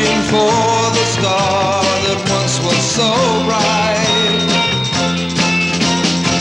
for the star that once was so bright.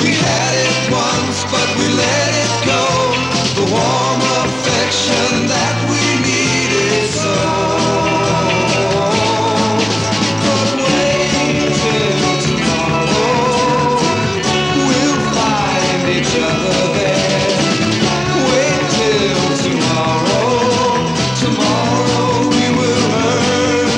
We had it once, but we let it go. The warm affection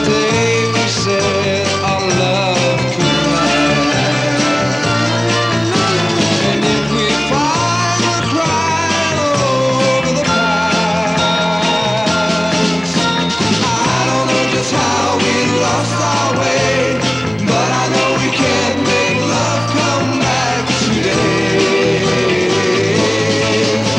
day.